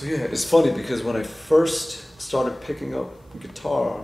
So yeah, it's funny because when I first started picking up guitar,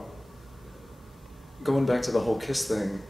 going back to the whole Kiss thing,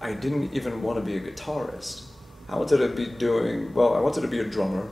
I didn't even want to be a guitarist. I wanted to be doing well. I wanted to be a drummer,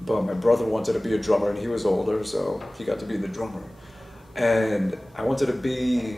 but my brother wanted to be a drummer, and he was older, so he got to be the drummer. And I wanted to be,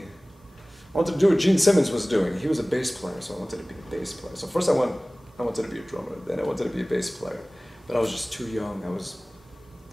I wanted to do what Gene Simmons was doing. He was a bass player, so I wanted to be a bass player. So first I went, I wanted to be a drummer. Then I wanted to be a bass player, but I was just too young. I was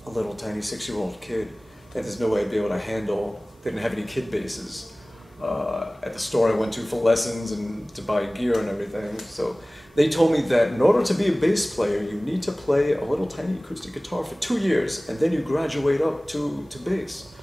a little tiny six-year-old kid, and there's no way I'd be able to handle. They didn't have any kid basses. uh, at the store I went to for lessons and to buy gear and everything. So they told me that in order to be a bass player, you need to play a little tiny acoustic guitar for two years, and then you graduate up to, to bass.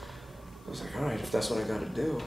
I was like, all right, if that's what I got to do.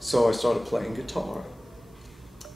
So I started playing guitar.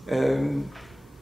And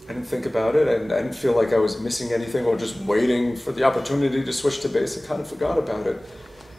I didn't think about it, and I didn't feel like I was missing anything or just waiting for the opportunity to switch to bass. I kind of forgot about it.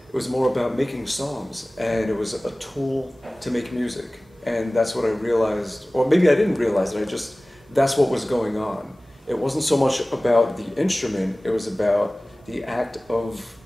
It was more about making songs, and it was a tool to make music. And that's what I realized, or maybe I didn't realize it, I just, that's what was going on. It wasn't so much about the instrument, it was about the act of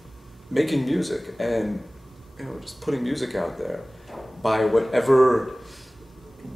making music and you know, just putting music out there by whatever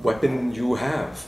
weapon you have.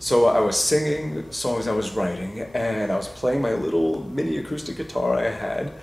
So I was singing songs I was writing, and I was playing my little mini acoustic guitar I had,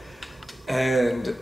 and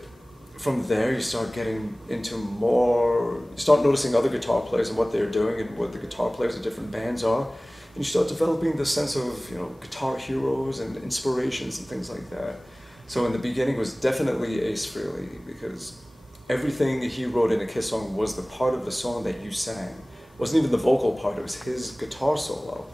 from there you start getting into more, you start noticing other guitar players and what they're doing and what the guitar players of different bands are, and you start developing the sense of you know guitar heroes and inspirations and things like that. So in the beginning it was definitely Ace Frehley because everything he wrote in a Kiss song was the part of the song that you sang. Wasn't even the vocal part, it was his guitar solo.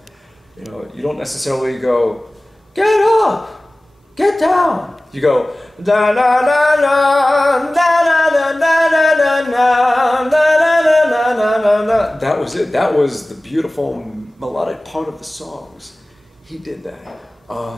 You know, you don't necessarily go, get up, get down. You go, da da da, da da da da da da da da da da da da da. That was it. That was the beautiful melodic part of the songs. He did that. Uh,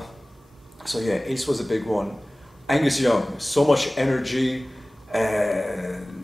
so yeah, Ace was a big one. Angus Young, so much energy, and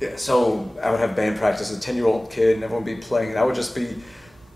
yeah, so I would have band practice a 10 year old kid and everyone would be playing and I would just be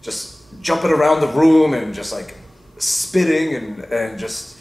just jumping around the room and just like spitting and, and just,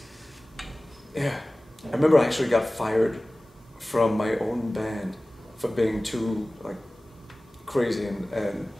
yeah. I remember I actually got fired from my own band for being too like crazy and, and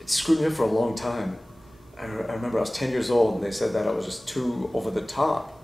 it screwed me up for a long time. I, I remember I was 10 years old and they said that I was just too over the top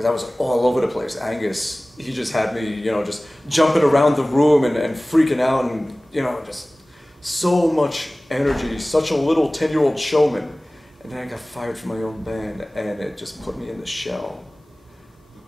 because I was all over the place. Angus, he just had me, you know, just jumping around the room and, and freaking out and, you know, just so much energy, such a little 10 year old showman. And then I got fired from my own band and it just put me in the shell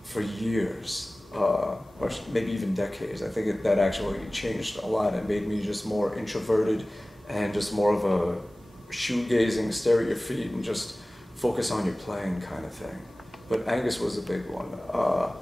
for years, uh, or maybe even decades. I think it, that actually changed a lot. It made me just more introverted and just more of a shoegazing, stare at your feet and just focus on your playing kind of thing but Angus was a big one. Uh,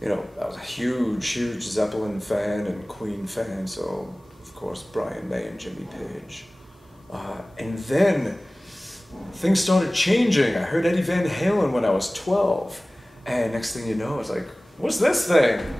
you know, I was a huge, huge Zeppelin fan and Queen fan, so of course Brian May and Jimmy Page. Uh, and then things started changing. I heard Eddie Van Halen when I was 12, and next thing you know, I was like, what's this thing?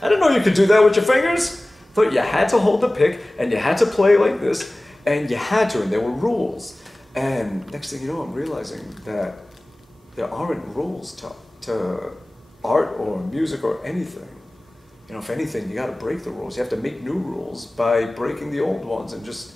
I didn't know you could do that with your fingers. Thought you had to hold the pick and you had to play like this, and you had to, and there were rules. And next thing you know, I'm realizing that there aren't rules to, to art or music or anything. You know, if anything, you got to break the rules. You have to make new rules by breaking the old ones and just,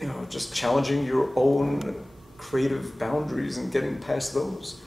you know, just challenging your own creative boundaries and getting past those.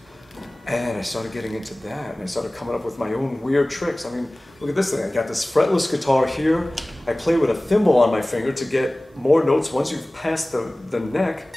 And I started getting into that, and I started coming up with my own weird tricks. I mean, look at this thing. I got this fretless guitar here. I play with a thimble on my finger to get more notes once you've passed the, the neck.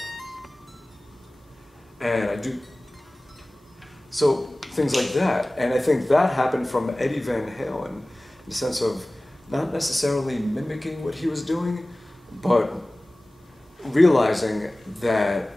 And I do so things like that. And I think that happened from Eddie Van Halen in the sense of not necessarily mimicking what he was doing, but realizing that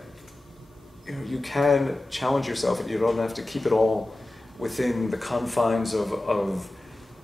you know, you can challenge yourself and you don't have to keep it all within the confines of, of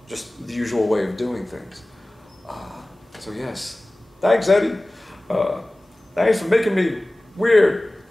just the usual way of doing things. Uh, so yes, thanks Eddie. Uh, thanks for making me weird.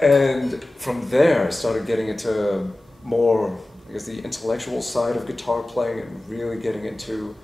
And from there, I started getting into more, I guess, the intellectual side of guitar playing and really getting into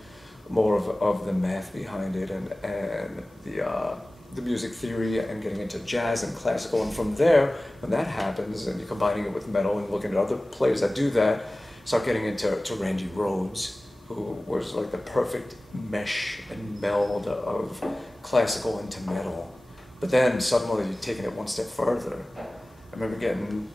more of, of the math behind it and, and the, uh, the music theory and getting into jazz and classical. And from there, when that happens and you're combining it with metal and looking at other players that do that, start getting into to Randy Rhoads, who was like the perfect mesh and meld of classical into metal. But then suddenly you're taking it one step further. I remember getting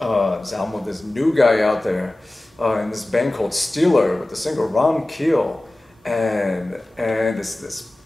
uh, Zalma, this new guy out there uh, in this band called Steeler with the singer Ron Keel and and this this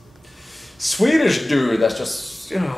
Swedish dude that's just you know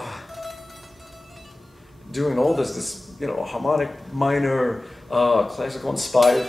doing all this this you know harmonic minor uh, classical inspired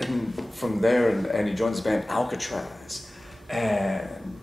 and from there and, and he joins the band Alcatrazz. And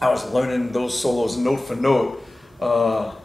I was learning those solos note for note uh,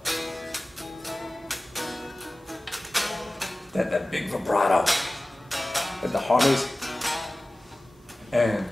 that, that big vibrato. That the harmonies and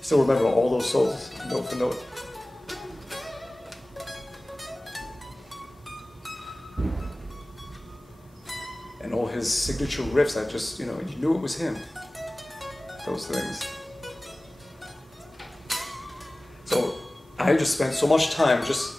still remember all those solos note for note. And all his signature riffs that just you know you knew it was him. Those things I just spent so much time just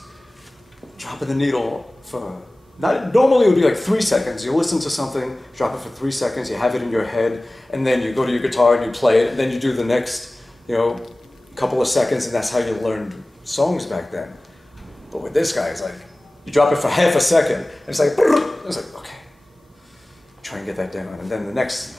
dropping the needle for not normally it would be like three seconds. You listen to something, drop it for three seconds, you have it in your head, and then you go to your guitar and you play it, and then you do the next, you know, couple of seconds, and that's how you learned songs back then. But with this guy, it's like you drop it for half a second, and it's like it's like okay, try and get that down, and then the next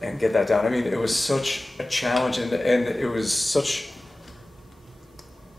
and get that down. I mean, it was such a challenge, and and it was such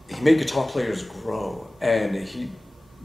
he made guitar players grow and he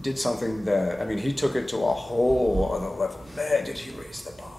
did something that I mean he took it to a whole other level. Man, did he raise the bar.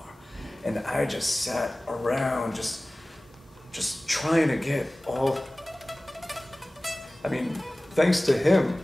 And I just sat around just just trying to get all I mean, thanks to him,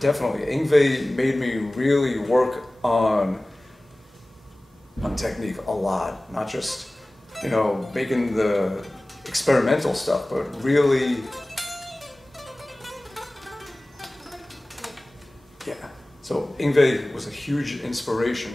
definitely. Yngwie made me really work on on technique a lot. Not just, you know, making the experimental stuff, but really Yeah. So Yngwie was a huge inspiration.